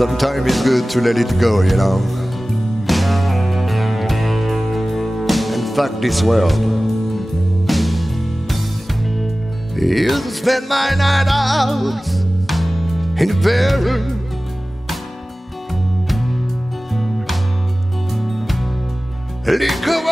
sometimes it's good to let it go, you know. And fuck this world. Used to spend my night out in the barrel. Liquor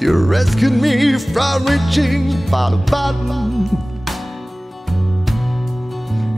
you rescued me from reaching for the bottom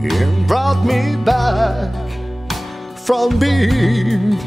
and brought me back from being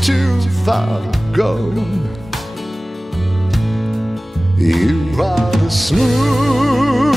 too far gone. You are the smooth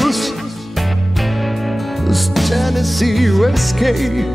as Tennessee whiskey.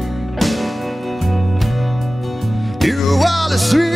You are the sweet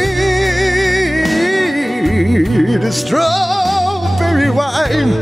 strawberry wine.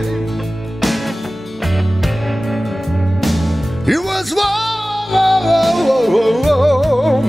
You was warm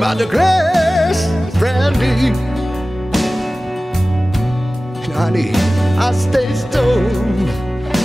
at the glass brandy. Honey, I stay stoned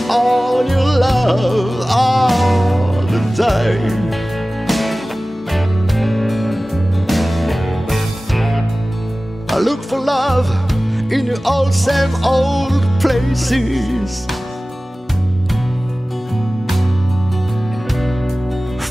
on your love all the time. I look for love in the old same old places.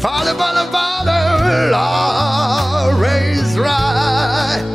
Father, father, father, I raise right.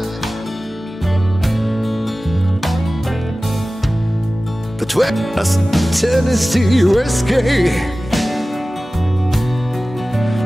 But when us Tennessee whiskey,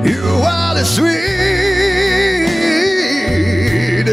you are the sweet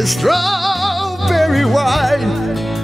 strawberry wine.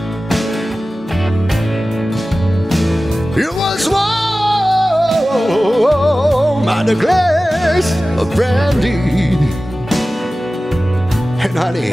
At the glass of brandy. And honey,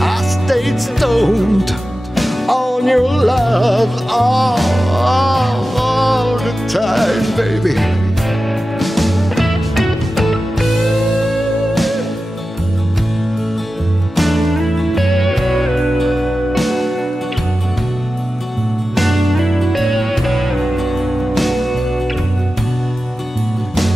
I stayed stoned on your love all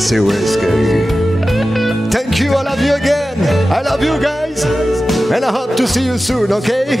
Whiskey. Thank you. I love you again. I love you guys. And I hope to see you soon, okay?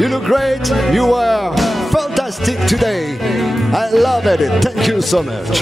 You look great. You are fantastic today. I love it. Thank you so much.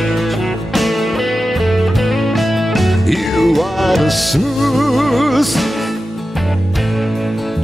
You are the smooth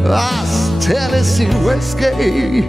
as Tennessee whiskey.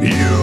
You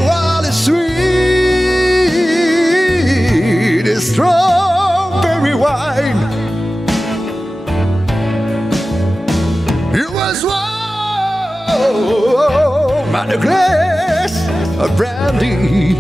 warm at a glass of brandy.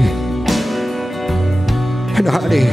And honey,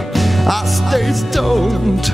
I stay stoned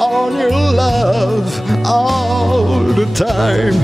on your love all the time.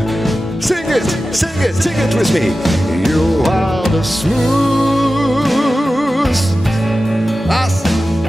Sing it, sing it, sing it with me. You are the smooth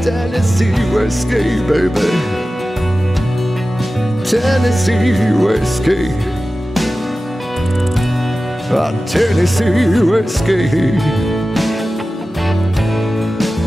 Tennessee whiskey, baby. Tennessee whiskey. Ah, Tennessee whiskey.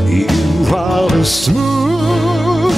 You are the smooth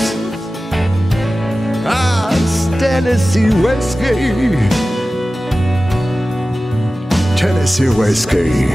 as Tennessee whiskey. Tennessee whiskey.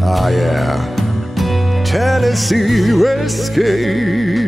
Ah, yeah. Tennessee whiskey.